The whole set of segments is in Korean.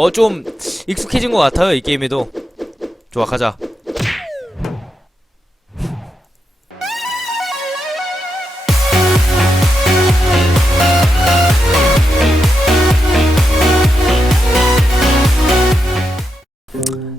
어 좀 익숙해진 것 같아요 이 게임에도. 좋아 가자.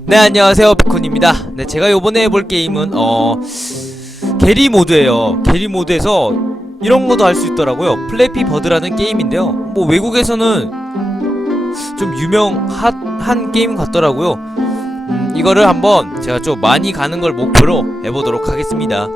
네 안녕하세요 비콘입니다. 네 제가 요번에 해볼 게임은 어 게리 모드예요. 게리 모드에서 이런 것도 할 수 있더라고요. 플래피 버드라는 게임인데요. 뭐 외국에서는 좀 유명한 게임 같더라고요. 음, 이거를 한번 제가 좀 많이 가는 걸 목표로 해보도록 하겠습니다.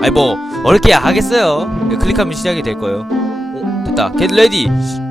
아니 뭐 어렵게 하겠어요? 네, 클릭하면 시작이 될 거예요. 어, 됐다. 겟 레디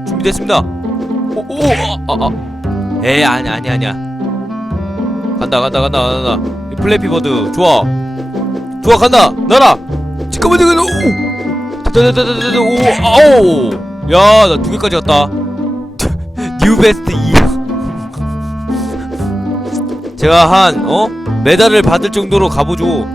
준비됐습니다. 오오아아 에이 아니 아니 아니야. 간다 간다 간다 간다 이 플래피 버드 좋아. 좋아 간다. 날아 잠깐만 잠깐만 오. 됐다 됐다 됐다. 오 아오. 야나 두 개까지 갔다 뉴 베스트 2 제가 한 어? 메달을 받을 정도로 가보죠.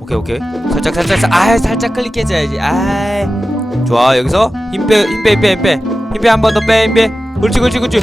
오케이 오케이. 살짝 살짝 살- 아 살짝 클릭해줘야지. 아 좋아 여기서. 힘빼 힘빼 힘빼 힘빼 힘빼 한 번 더빼 힘빼. 그렇지 그렇지 그렇지.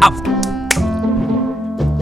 아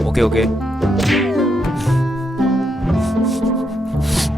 오케이 오케이.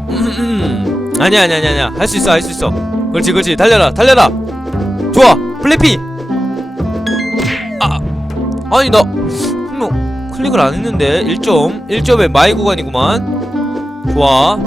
음, 아니야 아니야 아니야 아니야. 할 수 있어 할 수 있어. 그렇지 그렇지. 달려라 달려라. 좋아. 플래피. 아 아니 나 분명 클릭을 안 했는데. 1점 1점에 마이 구간이구만. 좋아.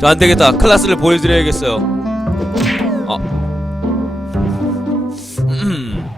저 안되겠다. 클라스를 보여드려야겠어요. 아. 음.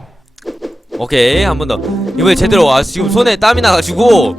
오케이 한 번 더. 이번에 제대로 아 지금 손에 땀이 나가지고.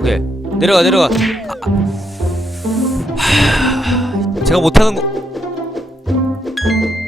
오케이. 내려가 내려가. 아, 아. 제가 못하는 거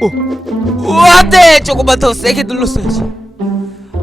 오, 오 안돼! 조금만 더 세게 눌렀어야지.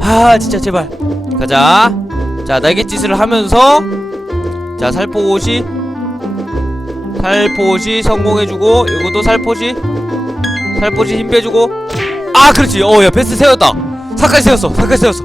아 진짜 제발. 가자. 자 날갯짓을 하면서. 자 살포시. 살포시 성공해주고 이것도 살포시. 살포시 힘 빼주고. 아 그렇지. 어 야 베스트 세웠다. 사까지 세웠어. 사까지 세웠어.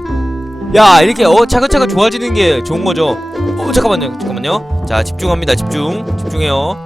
야 이렇게 어 차근차근 좋아지는 게 좋은 거죠. 어 잠깐만요. 잠깐만요. 자 집중합니다. 집중. 집중해요.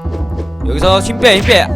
여기서 힘 빼 힘 빼.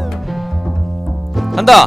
간다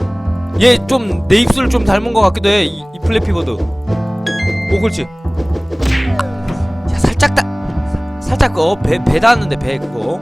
얘 좀 내 입술을 좀 닮은 것 같기도 해 이 이 플래피버드. 오 그렇지. 야 살짝 다 살짝 그배배 닿았는데 배 그거.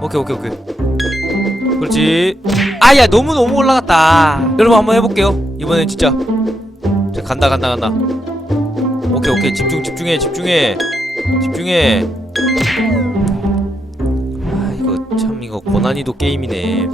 오케이 오케이 오케이. 그렇지. 아야 너무 너무 올라갔다. 여러분 한번 해볼게요. 이번엔 진짜. 자 간다 간다 간다. 오케이 오케이. 집중 집중해 집중해. 집중해. 아 이거 참 이거 고난이도 게임이네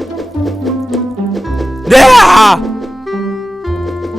네!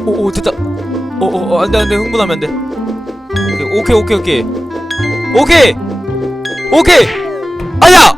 오오 됐다. 오 오 안 돼 안 돼. 흥분하면 안 돼. 오케이 오케이 오케이 오케이. 오케이! 아야!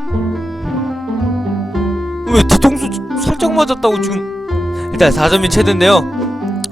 왜 뒤통수 살짝 맞았다고 지금? 일단 4점이 최대인데요.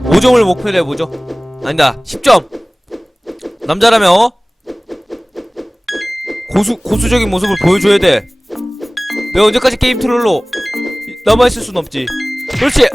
5점을 목표로 해보죠. 아니다 10점. 남자라면 어? 고수 고수적인 모습을 보여줘야 돼. 내가 언제까지 게임 트롤로 이- 남아있을 순 없지 그렇지.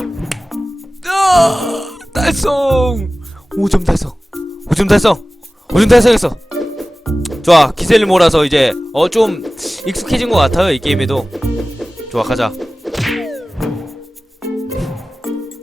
아, 달성. 5점 달성. 5점 달성. 5점 달성했어. 좋아 기세를 몰아서 이제 어 좀 익숙해진 것 같아요 이 게임에도. 좋아 가자.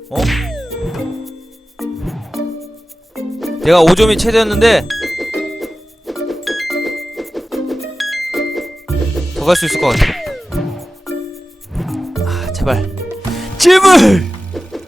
어? 내가 5점이 최대였는데 더 갈 수 있을 것 같아. 아 제발 제발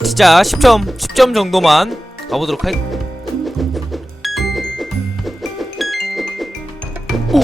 진짜 10점 10점 정도만 가보도록 할 오.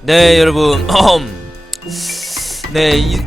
네 여러분. 네, 이,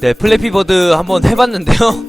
네 플래피 버드 한번 해봤는데요.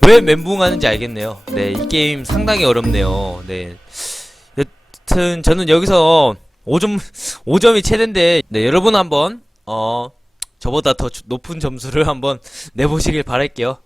왜 멘붕하는지 알겠네요. 네 이 게임 상당히 어렵네요. 네. 여튼 저는 여기서 5점 5점이 최대인데 네 여러분 한번 어 저보다 더 주- 높은 점수를 한번 내보시길 바랄게요.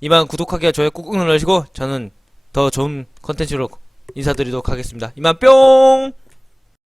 이만 구독하기와 좋아요 꾹꾹 눌러주시고 저는 더 좋은 컨텐츠로 인사드리도록 하겠습니다. 이만 뿅